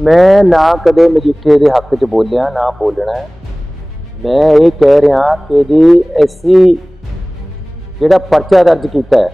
ਮੈਂ ਨਾ ਕਦੇ ਮਜੀਠੇ ਦੇ ਹੱਕ 'ਚ ਬੋਲਿਆ, ਨਾ ਬੋਲਣਾ। ਮੈਂ ਇਹ ਕਹਿ ਰਿਹਾ ਕਿ ਜੀ, ਐਸੀ ਜਿਹੜਾ ਪਰਚਾ ਦਰਜ ਕੀਤਾ ਹੈ,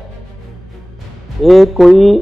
ਇਹ ਕੋਈ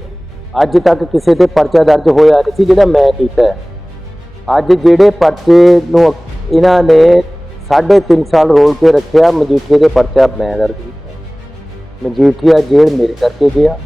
ਅੱਜ ਤੱਕ ਕਿਸੇ ਤੇ ਪਰਚਾ ਦਰਜ ਹੋਇਆ ਨਹੀਂ ਸੀ ਜਿਹੜਾ ਮੈਂ ਕੀਤਾ ਅੱਜ ਜਿਹੜੇ ਪਰਚੇ ਨੂੰ ਇਹਨਾਂ ਨੇ 3.5 ਸਾਲ ਰੋਲ ਕੇ ਰੱਖਿਆ ਮਜੀਠੀਏ ਦੇ ਪਰਚਾ ਮੈਂ ਦਰਜ ਕੀਤਾ ਮਜੀਠੀਆ ਜੇਲ੍ਹ ਮੇਰੇ ਕਰਕੇ ਗਿਆ।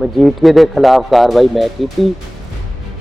ਮਜੀਠੀਏ ਦੇ ਖਿਲਾਫ ਕਾਰਵਾਈ ਮੈਂ ਕੀਤੀ।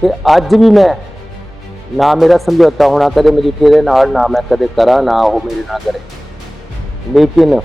ਤੇ ਅੱਜ ਵੀ ਮੈਂ ਨਾ ਮੇਰਾ ਸਮਝੌਤਾ ਹੋਣਾ, ਕਦੇ ਮਜੀਠੀਏ ਦੇ ਨਾਲ ਨਾ ਮੈਂ ਕਦੇ ਕਰਾਂ, ਨਾ ਉਹ ਮੇਰੇ ਨਾਲ ਕਰੇ। ਲੇਕਿਨ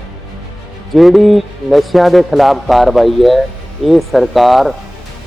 ਜਿਹੜੀ ਨਸ਼ਿਆਂ ਦੇ ਖਿਲਾਫ ਕਾਰਵਾਈ ਹੈ, ਇਹ ਸਰਕਾਰ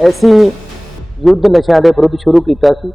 ਐਸੀ ਯੁੱਧ ਨਸ਼ਿਆਂ ਦੇ ਵਿਰੁੱਧ ਸ਼ੁਰੂ ਕੀਤਾ ਸੀ।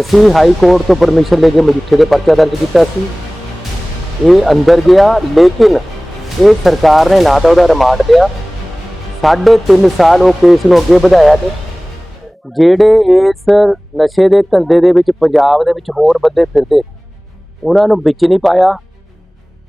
ਅਸੀਂ ਹਾਈ ਕੋਰਟ ਤੋਂ ਪਰਮਿਸ਼ਨ ਲੈ ਕੇ ਮਜੀਠੇ ਦੇ ਪਰਚਾ ਦਰਜ ਕੀਤਾ ਸੀ। ਇਹ ਅੰਦਰ ਗਿਆ, ਲੇਕਿਨ ਇਹ ਸਰਕਾਰ ਨੇ ਨਾ ਤਾਂ ਉਹਦਾ ਰਿਮਾਂਡ ਲਿਆ। ਸਾਢੇ ਤਿੰਨ ਸਾਲ ਉਹ ਕੇਸ ਨੂੰ ਅੱਗੇ ਵਧਾਇਆ ਨੇ ਜਿਹੜੇ ਇਸ ਨਸ਼ੇ ਦੇ ਧੰਦੇ ਦੇ ਵਿੱਚ, ਪੰਜਾਬ ਦੇ ਵਿੱਚ ਹੋਰ ਬੰਦੇ ਫਿਰਦੇ, ਉਹਨਾਂ ਨੂੰ ਵਿੱਚ ਨਹੀਂ ਪਾਇਆ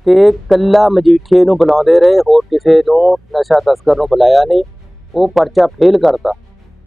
ਤੇ ਕੱਲਾ ਮਜੀਠੀਏ ਨੂੰ ਬੁਲਾਉਂਦੇ ਰਹੇ, ਹੋਰ ਕਿਸੇ ਨੂੰ ਨਸ਼ਾ ਤਸਕਰ ਨੂੰ ਬੁਲਾਇਆ ਨਹੀਂ, ਉਹ ਪਰਚਾ ਫੇਲ ਕਰਤਾ।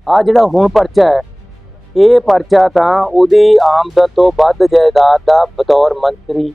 ਆ ਜਿਹੜਾ ਹੁਣ ਪਰਚਾ ਹੈ, ਇਹ ਪਰਚਾ ਤਾਂ ਉਹਦੀ ਆਮਦਨ ਤੋਂ ਵੱਧ ਜਾਇਦਾਦ ਦਾ ਬਤੌਰ ਮੰਤਰੀ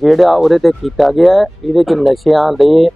ਜਿਹੜਾ ਉਹਦੇ ਤੇ ਕੀਤਾ ਗਿਆ ਹੈ, ਇਹਦੇ ਚ ਨਸ਼ਿਆਂ ਦੇ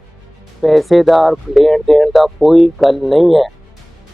ਪੈਸੇ ਦਾ ਲੈਣ ਦੇਣ ਦਾ ਕੋਈ ਗੱਲ ਨਹੀਂ ਹੈ।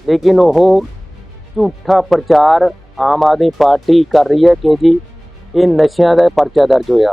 ਲੇਕਿਨ ਉਹ ਝੂਠਾ ਪ੍ਰਚਾਰ ਆਮ ਆਦਮੀ ਪਾਰਟੀ ਕਰ ਰਹੀ ਹੈ ਕਿ ਜੀ, ਇਹ ਨਸ਼ਿਆਂ ਦਾ ਪਰਚਾ ਦਰਜ ਹੋਇਆ।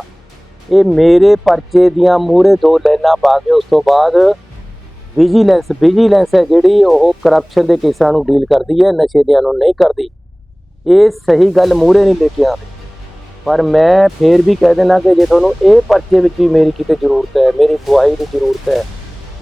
ਇਹ ਮੇਰੇ ਪਰਚੇ ਦੀਆਂ ਮੂਹਰੇ ਦੋ ਲਾਈਨਾਂ ਪਾ ਕੇ ਉਸ ਤੋਂ ਬਾਅਦ ਵਿਜੀਲੈਂਸ ਵਿਜੀਲੈਂਸ ਹੈ ਜਿਹੜੀ ਉਹ ਕਰਪਸ਼ਨ ਦੇ ਕੇਸਾਂ ਨੂੰ ਡੀਲ ਕਰਦੀ ਹੈ, ਨਸ਼ੇ ਦਿਆਂ ਨੂੰ ਨਹੀਂ ਕਰਦੀ। ਇਹ ਸਹੀ ਗੱਲ ਮੂਹਰੇ ਨਹੀਂ ਲੈ ਕੇ ਆਉਂਦੇ ਪਰ ਮੈਂ ਫੇਰ ਵੀ ਕਹਿ ਦੇਣਾ ਕਿ ਜੇ ਤੁਹਾਨੂੰ ਇਹ ਪਰਚੇ ਵਿੱਚ ਵੀ ਮੇਰੀ ਕਿਤੇ ਜ਼ਰੂਰਤ ਹੈ, ਮੇਰੀ ਗਵਾਹੀ ਦੀ ਜ਼ਰੂਰਤ ਹੈ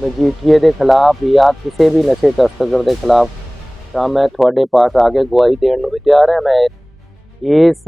ਮਜੀਠੀਏ ਦੇ ਖਿਲਾਫ ਜਾਂ ਕਿਸੇ ਵੀ ਨਸ਼ੇ ਤਸਕਰ ਦੇ ਖਿਲਾਫ ਤਾਂ ਮੈਂ ਤੁਹਾਡੇ ਪਾਸ ਆ ਕੇ ਗਵਾਹੀ ਦੇਣ ਨੂੰ ਵੀ ਤਿਆਰ ਹਾਂ। ਮੈਂ ਇਸ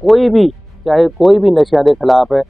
ਕੋਈ ਵੀ, ਚਾਹੇ ਕੋਈ ਵੀ ਨਸ਼ਿਆਂ ਦੇ ਖਿਲਾਫ ਹੈ,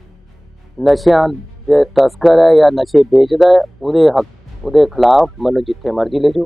ਨਸ਼ਿਆਂ ਦੇ ਤਸਕਰ ਹੈ ਜਾਂ ਨਸ਼ੇ ਵੇਚਦਾ ਹੈ, ਉਹਦੇ ਹੱਕ, ਉਹਦੇ ਖਿਲਾਫ ਮੈਨੂੰ ਜਿੱਥੇ ਮਰਜ਼ੀ ਲੈ ਜਾਓ।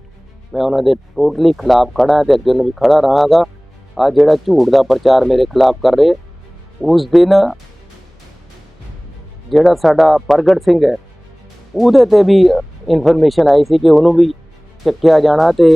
ਮੈਂ ਉਹਨਾਂ ਦੇ ਟੋਟਲੀ ਖਿਲਾਫ ਖੜਾ ਹਾਂ ਤੇ ਅੱਗੇ ਨੂੰ ਵੀ ਖੜਾ ਰਹਾਂਗਾ। ਆ ਜਿਹੜਾ ਝੂਠ ਦਾ ਪ੍ਰਚਾਰ ਮੇਰੇ ਖਿਲਾਫ ਕਰ ਰਹੇ, ਉਸ ਦਿਨ ਜਿਹੜਾ ਸਾਡਾ ਪ੍ਰਗਟ ਸਿੰਘ ਹੈ, ਉਹਦੇ ਤੇ ਵੀ ਇਨਫੋਰਮੇਸ਼ਨ ਆਈ ਸੀ ਕਿ ਉਹਨੂੰ ਵੀ ਚੱਕਿਆ ਜਾਣਾ ਤੇ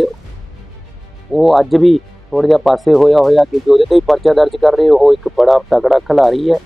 ਉਹ ਅੱਜ ਵੀ ਥੋੜਾ ਜਿਹਾ ਪਾਸੇ ਹੋਇਆ ਹੋਇਆ ਕਿ ਉਹਦੇ ਤੇ ਹੀ ਪਰਚਾ ਦਰਜ ਕਰ ਰਹੇ, ਉਹ ਇੱਕ ਬੜਾ ਤਕੜਾ ਖਿਡਾਰੀ ਹੈ।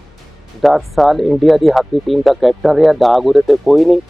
10 ਸਾਲ ਇੰਡੀਆ ਦੀ ਹਾਕੀ ਟੀਮ ਦਾ ਕੈਪਟਨ ਰਿਹਾ, ਦਾਗ ਉਹਦੇ ਤੇ ਕੋਈ ਨਹੀਂ।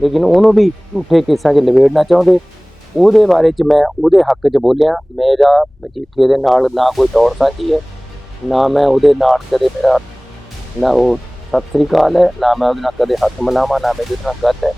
ਲੇਕਿਨ ਉਹਨੂੰ ਵੀ ਝੂਠੇ ਕੇਸਾਂ 'ਚ ਲਵੇੜਨਾ ਚਾਹੁੰਦੇ। ਉਹਦੇ ਬਾਰੇ 'ਚ ਮੈਂ ਉਹਦੇ ਹੱਕ 'ਚ ਬੋਲਿਆ, ਮੇਰਾ ਮਜੀਠੀਏ ਦੇ ਨਾਲ ਨਾ ਕੋਈ ਦੌੜ ਸਾਂਝੀ ਹੈ, ਨਾ ਮੈਂ ਉਹਦੇ ਨਾਲ ਕਦੇ ਮੇਰਾ, ਨਾ ਉਹ ਸਤਿ ਸ੍ਰੀ ਅਕਾਲ ਹੈ, ਨਾ ਮੈਂ ਉਹਦੇ ਨਾਲ ਕਦੇ ਹੱਥ ਮਿਲਾਵਾਂ, ਨਾ ਮੇਰੇ ਨਾਲ ਗੱਲ ਹੈ।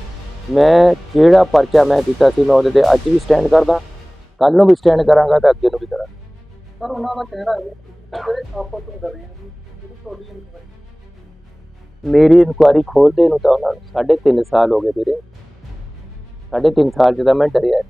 ਮੈਂ ਜਿਹੜਾ ਪਰਚਾ ਮੈਂ ਕੀਤਾ ਸੀ, ਮੈਂ ਉਹਦੇ ਤੇ ਅੱਜ ਵੀ ਸਟੈਂਡ ਕਰਦਾ। ਕੱਲ ਨੂੰ ਵੀ ਸਟੈਂਡ ਕਰਾਂਗਾ ਤੇ ਅੱਗੇ ਨੂੰ ਵੀ ਕਰਾਂਗਾ। ਸਰ ਉਹਨਾਂ ਦਾ ਕਹਿਣਾ ਹੈ ਕਿ ਜਿਹੜੇ ਆਪਸ ਵਿੱਚ ਕਰ ਰਹੇ ਹਨ ਜਿਹੜੀ ਤੁਹਾਡੀ ਇਨਕੁਆਇਰੀ ਮੇਰੀ ਇਨਕੁਆਰੀ ਖੋਲਦੇ ਨੂੰ ਤਾਂ ਉਹਨਾਂ ਨੂੰ ਸਾਢੇ ਤਿੰਨ ਸਾਲ ਹੋ ਗਏ ਵੀਰੇ। ਸਾਢੇ ਤਿੰਨ ਸਾਲ ਚ ਤਾਂ ਮੈਂ ਡਰਿਆ।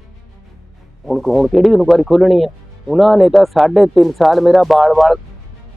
ਹੁਣ ਹੁਣ ਕਿਹੜੀ ਇਨਕੁਆਰੀ ਖੋਲਣੀ ਹੈ ਉਹਨਾਂ ਨੇ ਤਾਂ ਸਾਢੇ ਤਿੰਨ ਸਾਲ ਮੇਰਾ ਬਾਲ-ਬਾਲ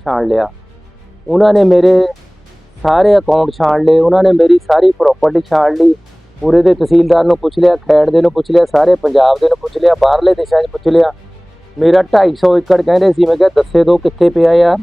ਛਾਣ ਲਿਆ। ਉਹਨਾਂ ਨੇ ਮੇਰੇ ਸਾਰੇ ਅਕਾਊਂਟ ਛਾਣ ਲਏ ਉਹਨਾਂ ਨੇ ਮੇਰੀ ਸਾਰੀ ਪ੍ਰਾਪਰਟੀ ਛਾਣ ਲਈ। ਪੂਰੇ ਦੇ ਤਹਿਸੀਲਦਾਰ ਨੂੰ ਪੁੱਛ ਲਿਆ, ਖੈੜ ਦੇ ਨੂੰ ਪੁੱਛ ਲਿਆ, ਸਾਰੇ ਪੰਜਾਬ ਦੇ ਨੂੰ ਪੁੱਛ ਲਿਆ, ਬਾਹਰਲੇ ਦੇਸ਼ਾਂ 'ਚ ਪੁੱਛ ਲਿਆ। ਮੇਰਾ 250 ਏਕੜ ਕਹਿੰਦੇ ਸੀ, ਮੈਂ ਕਿਹਾ ਦੱਸੇ ਦੋ ਕਿੱਥੇ ਪਿਆ ਯਾਰ।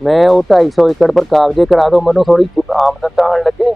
ਮੈਂ ਉਹ 250 ਏਕੜ ਪਰ ਕਾਬਜ਼ੇ ਕਰਾ ਦੋ, ਮੈਨੂੰ ਥੋੜੀ ਆਮਦਨ ਤਾਂ ਆਉਣ ਲੱਗੇ।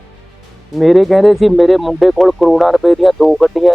ਮੇਰੇ ਕਹਿੰਦੇ ਸੀ, ਮੇਰੇ ਮੁੰਡੇ ਕੋਲ ਕਰੋੜਾਂ ਰੁਪਏ ਦੀਆਂ ਦੋ ਗੱਡੀਆਂ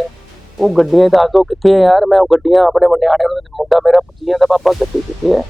ਉਹ ਗੱਡੀਆਂ ਦੱਸ ਦੋ ਕਿੱਥੇ ਹੈ ਯਾਰ, ਮੈਂ ਉਹ ਗੱਡੀਆਂ ਆਪਣੇ ਨਿਆਣੇ ਨੂੰ ਮੁੰਡਾ ਮੇਰਾ ਪੁੱਛੀ ਜਾਂਦਾ ਪਾਪਾ ਗੱਡੀ ਕਿੱਥੇ ਹੈ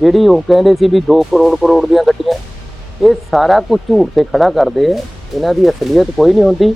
ਜਿਹੜੀ ਉਹ ਕਹਿੰਦੇ ਸੀ ਵੀ 2 ਕਰੋੜ ਕਰੋੜ ਦੀਆਂ ਗੱਡੀਆਂ, ਇਹ ਸਾਰਾ ਕੁਝ ਝੂਠ ਤੇ ਖੜਾ ਕਰਦੇ ਆ ਇਹਨਾਂ ਦੀ ਅਸਲੀਅਤ ਕੋਈ ਨਹੀਂ ਹੁੰਦੀ।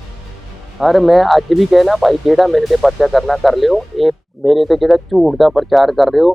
ਔਰ ਮੈਂ ਅੱਜ ਵੀ ਕਹਿਣਾ ਭਾਈ, ਜਿਹੜਾ ਮੇਰੇ ਤੇ ਪਰਚਾ ਕਰਨਾ ਕਰ ਲਿਓ, ਇਹ ਮੇਰੇ ਤੇ ਜਿਹੜਾ ਝੂਠ ਦਾ ਪ੍ਰਚਾਰ ਕਰ ਰਹੇ ਹੋ,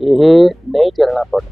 ਇਹ ਨਹੀਂ ਚੱਲਣਾ ਤੁਹਾਡਾ।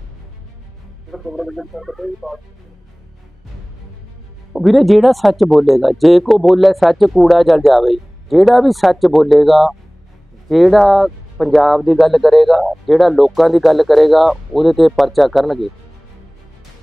ਵੀਰੇ, ਜਿਹੜਾ ਸੱਚ ਬੋਲੇਗਾ, ਜੇ ਕੋ ਬੋਲੇ ਸੱਚ, ਕੂੜਾ ਜਲ ਜਾਵੇ। ਜਿਹੜਾ ਵੀ ਸੱਚ ਬੋਲੇਗਾ, ਜਿਹੜਾ ਪੰਜਾਬ ਦੀ ਗੱਲ ਕਰੇਗਾ, ਜਿਹੜਾ ਲੋਕਾਂ ਦੀ ਗੱਲ ਕਰੇਗਾ, ਉਹਦੇ ਤੇ ਪਰਚਾ ਕਰਨਗੇ।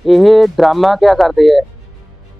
ਇਹ ਡਰਾਮਾ ਕਿਆ ਕਰਦੇ ਐ?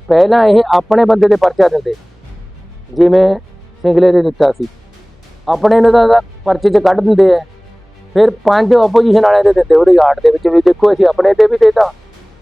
ਪਹਿਲਾਂ ਇਹ ਆਪਣੇ ਬੰਦੇ ਤੇ ਪਰਚਾ ਦਿੰਦੇ। ਜਿਵੇਂ ਸਿੰਗਲੇ ਦੇ ਦਿੱਤਾ ਸੀ। ਆਪਣੇ ਨੂੰ ਤਾਂ ਪਰਚੇ 'ਚ ਕੱਢ ਦਿੰਦੇ ਐ ਫਿਰ ਪੰਜ ਆਪੋਜੀਸ਼ਨ ਵਾਲਿਆਂ ਦੇ ਦਿੰਦੇ ਉਹਦੀ ਆਰਟ ਦੇ ਵਿੱਚ ਵੀ। ਦੇਖੋ ਅਸੀਂ ਆਪਣੇ ਤੇ ਵੀ ਦੇਤਾ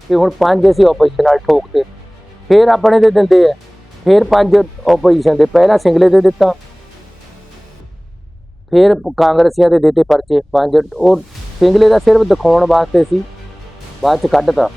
ਤੇ ਹੁਣ ਪੰਜ ਅਸੀਂ ਆਪੋਜੀਸ਼ਨ ਨਾਲ ਠੋਕਦੇ ਫਿਰ ਆਪਣੇ ਦੇ ਦਿੰਦੇ ਆ। ਫਿਰ ਪੰਜ ਆਪੋਜੀਸ਼ਨ ਦੇ। ਪਹਿਲਾਂ ਸਿੰਗਲੇ ਦੇ ਦਿੱਤਾ। ਫਿਰ ਕਾਂਗਰਸੀਆਂ ਦੇ ਦਿੱਤੇ ਪਰਚੇ ਪੰਜ। ਉਹ ਸਿੰਗਲੇ ਦਾ ਸਿਰਫ ਦਿਖਾਉਣ ਵਾਸਤੇ ਸੀ। ਬਾਅਦ ਚ ਕੱਢਤਾ।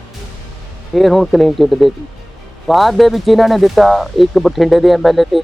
ਫਿਰ ਹੁਣ ਕਲੀਨ ਚਿੱਟ ਦੇਤੀ। ਬਾਅਦ ਦੇ ਵਿੱਚ ਇਹਨਾਂ ਨੇ ਦਿੱਤਾ ਇੱਕ ਬਠਿੰਡੇ ਦੇ ਐਮਐਲਏ ਤੇ।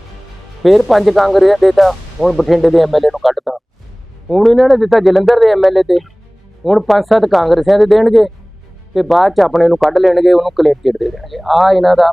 ਫਿਰ ਪੰਜ ਕਾਂਗਰਸੀਆਂ ਦੇਤਾ, ਹੁਣ ਬਠਿੰਡੇ ਦੇ ਐਮਐਲਏ ਨੂੰ ਕੱਢਤਾ। ਹੁਣ ਇਹਨਾਂ ਨੇ ਦਿੱਤਾ ਜਲੰਧਰ ਦੇ ਐਮਐਲਏ ਤੇ। ਹੁਣ ਪੰਜ ਸੱਤ ਕਾਂਗਰਸੀਆਂ ਦੇ ਦੇਣਗੇ ਤੇ ਬਾਅਦ ਚ ਆਪਣੇ ਨੂੰ ਕੱਢ ਲੈਣਗੇ, ਉਹਨੂੰ ਕਲੀਨ ਚਿੱਟ ਦੇ ਦੇਣਗੇ। ਆ ਇਹਨਾਂ ਦਾ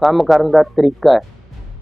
ਕੰਮ ਕਰਨ ਦਾ ਤਰੀਕਾ ਹੈ।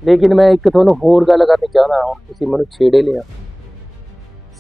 ਲੇਕਿਨ ਮੈਂ ਇੱਕ ਤੁਹਾਨੂੰ ਹੋਰ ਗੱਲ ਕਰਨੀ ਚਾਹੁੰਦਾ ਹੁਣ ਤੁਸੀਂ ਮੈਨੂੰ ਛੇੜੇ ਲਿਆ।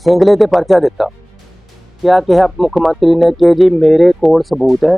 ਸਿੰਗਲੇ ਤੇ ਪਰਚਾ ਦਿੱਤਾ। ਕਿਆ ਕਿਹਾ ਮੁੱਖ ਮੰਤਰੀ ਨੇ ਕਿ ਜੀ, ਮੇਰੇ ਕੋਲ ਸਬੂਤ ਹੈ,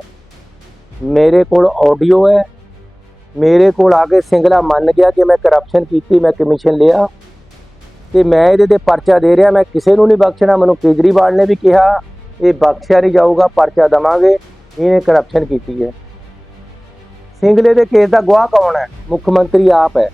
ਮੇਰੇ ਕੋਲ ਆਡੀਓ ਹੈ ਮੇਰੇ ਕੋਲ ਆ ਕੇ ਸਿੰਗਲਾ ਮੰਨ ਗਿਆ ਕਿ ਮੈਂ ਕਰਪਸ਼ਨ ਕੀਤੀ, ਮੈਂ ਕਮਿਸ਼ਨ ਲਿਆ। ਤੇ ਮੈਂ ਇਹਦੇ ਤੇ ਪਰਚਾ ਦੇ ਰਿਹਾ, ਮੈਂ ਕਿਸੇ ਨੂੰ ਨਹੀਂ ਬਖਸ਼ਣਾ। ਮੈਨੂੰ ਕੇਜਰੀਵਾਲ ਨੇ ਵੀ ਕਿਹਾ, ਇਹ ਬਖਸ਼ਿਆ ਨਹੀਂ ਜਾਊਗਾ, ਪਰਚਾ ਦਵਾਂਗੇ। ਇਹਨੇ ਕਰਪਸ਼ਨ ਕੀਤੀ ਹੈ। ਸਿੰਗਲੇ ਦੇ ਕੇਸ ਦਾ ਗਵਾਹ ਕੌਣ ਹੈ? ਮੁੱਖ ਮੰਤਰੀ ਆਪ ਹੈ।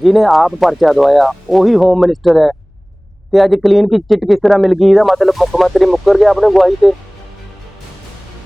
ਜਿਨੇ ਆਪ ਪਰਚਾ ਦਵਾਇਆ, ਉਹੀ ਹੋਮ ਮਿਨਿਸਟਰ ਹੈ। ਤੇ ਅੱਜ ਕਲੀਨ ਕੀ ਚਿੱਟ ਕਿਸ ਤਰ੍ਹਾਂ ਮਿਲ ਗਈ? ਇਹਦਾ ਮਤਲਬ ਮੁੱਖ ਮੰਤਰੀ ਮੁੱਕਰ ਗਿਆ ਆਪਣੇ ਗਵਾਹੀ ਤੇ।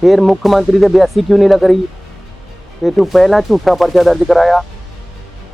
ਫਿਰ ਮੁੱਖ ਮੰਤਰੀ ਦੇ ਬਿਆਸੀ ਕਿਉਂ ਨਹੀਂ ਲੱਗ ਰਹੀ? ਤੇ ਤੂੰ ਪਹਿਲਾਂ ਝੂਠਾ ਪਰਚਾ ਦਰਜ ਕਰਾਇਆ,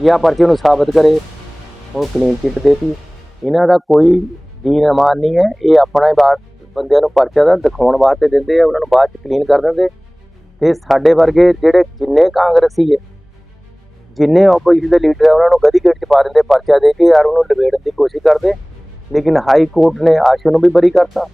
ਜਾਂ ਪਰਚੇ ਨੂੰ ਸਾਬਤ ਕਰੇ, ਉਹ ਕਲੀਨ ਚਿੱਟ ਦੇਤੀ। ਇਹਨਾਂ ਦਾ ਕੋਈ ਦੀਨ ਅਮਾਨ ਨਹੀਂ ਹੈ। ਇਹ ਆਪਣਾ ਹੀ ਬਾਤ, ਬੰਦਿਆਂ ਨੂੰ ਪਰਚਾ ਦਾ ਦਿਖਾਉਣ ਵਾਸਤੇ ਦਿੰਦੇ ਆ, ਉਹਨਾਂ ਨੂੰ ਬਾਅਦ ਚ ਕਲੀਨ ਕਰ ਦਿੰਦੇ। ਤੇ ਸਾਡੇ ਵਰਗੇ ਜਿਹੜੇ ਜਿੰਨੇ ਕਾਂਗਰਸੀ ਹੈ, ਜਿੰਨੇ ਆਪੋਜੀਸ਼ਨ ਦੇ ਲੀਡਰ ਹੈ ਉਹਨਾਂ ਨੂੰ ਗਦੀ ਗੇਟ ਚ ਪਾ ਦਿੰਦੇ, ਪਰਚਾ ਦੇ ਕੇ ਯਾਰ ਉਹਨੂੰ ਲਵੇੜਨ ਦੀ ਕੋਸ਼ਿਸ਼ ਕਰਦੇ। ਲੇਕਿਨ ਹਾਈ ਕੋਰਟ ਨੇ ਆਸ਼ੂ ਨੂੰ ਵੀ ਬਰੀ ਕਰਤਾ।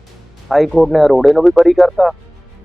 ਹਾਈ ਕੋਰਟ ਨੇ ਅਰੋੜੇ ਨੂੰ ਵੀ ਬਰੀ ਕਰਤਾ।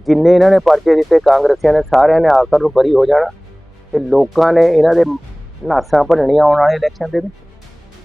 ਜਿੰਨੇ ਇਹਨਾਂ ਨੇ ਪਰਚੇ ਦਿੱਤੇ, ਕਾਂਗਰਸੀਆਂ ਨੇ ਸਾਰਿਆਂ ਨੇ ਆਖਰ ਨੂੰ ਬਰੀ ਹੋ ਜਾਣਾ ਤੇ ਲੋਕਾਂ ਨੇ ਇਹਨਾਂ ਦੇ ਨਾਸਾਂ ਭੰਨਣੀਆਂ ਆਉਣ ਵਾਲੇ ਇਲੈਕਸ਼ਨ ਦੇ ਵਿੱਚ।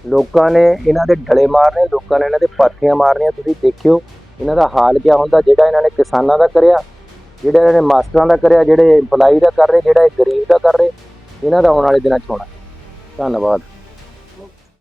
ਲੋਕਾਂ ਨੇ ਇਹਨਾਂ ਦੇ ਢਲੇ ਮਾਰਨੇ, ਲੋਕਾਂ ਨੇ ਇਹਨਾਂ ਦੇ ਪਾਥੀਆਂ ਮਾਰਨੀਆਂ। ਤੁਸੀਂ ਦੇਖਿਓ ਇਹਨਾਂ ਦਾ ਹਾਲ ਕੀ ਹੁੰਦਾ, ਜਿਹੜਾ ਇਹਨਾਂ ਨੇ ਕਿਸਾਨਾਂ ਦਾ ਕਰਿਆ, ਜਿਹੜਾ ਇਹਨਾਂ ਨੇ ਮਾਸਟਰਾਂ ਦਾ ਕਰਿਆ, ਜਿਹੜੇ ਇੰਪਲਾਈ ਦਾ ਕਰ ਰਹੇ, ਜਿਹੜਾ ਇਹ ਗਰੀਬ ਦਾ ਕਰ ਰਹੇ, ਇਹਨਾਂ ਦਾ ਆਉਣ ਵਾਲੇ ਦਿਨਾਂ 'ਚ ਹੋਣਾ। ਧੰਨਵਾਦ।